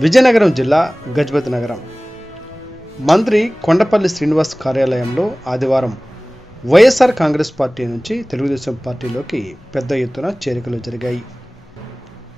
విజయనగరం జిల్లా గజపతి నగరం. మంత్రి కొండపల్లి శ్రీనివాస్ కార్యాలయంలో ఆదివారం వైఎస్ఆర్ కాంగ్రెస్ పార్టీ నుంచి తెలుగుదేశం పార్టీలోకి పెద్ద ఎత్తున చేరికలు జరిగాయి.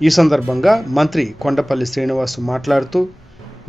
ఈ సందర్భంగా మంత్రి కొండపల్లి శ్రీనివాస్ మాట్లాడుతూ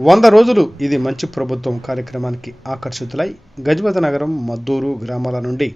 వంద రోజులు ఇది మంచి ప్రభుత్వం కార్యక్రమానికి ఆకర్షితులై గజపతి నగరం మద్దూరు గ్రామాల నుండి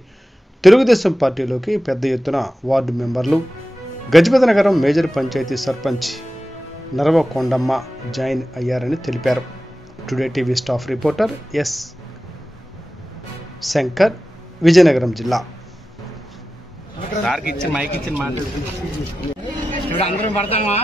తెలుగుదేశం పార్టీలోకి పెద్ద ఎత్తున వార్డు మెంబర్లు గజపతి నగరం మేజర్ పంచాయతీ సర్పంచ్ నరవ కొండమ్మ జాయిన్ అయ్యారని తెలిపారు. Today TV staff reporter S. Shankar Vizianagaram జిల్లా. సార్కి ఇచ్చిన మైక్ ఇచ్చిన మాట్లాడు ఇప్పుడు అందరం పడతామా?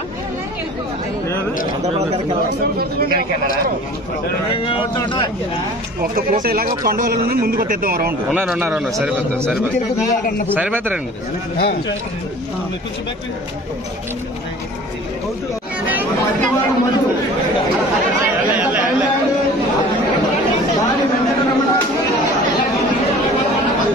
ఇక్కడికి వెళ్ళారా? ఒక్క పూట ఇలాగ పండుగల నుండి ముందుకు వచ్చేద్దాం రౌండ్. ఉన్నారు ఉన్నారు ఉన్నారు. సరిపోతారు సరిపోతారు. సరిపోతారండి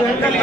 వెంకట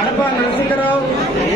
అడప నరసింహరావు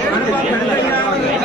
అడప పెంటయ్య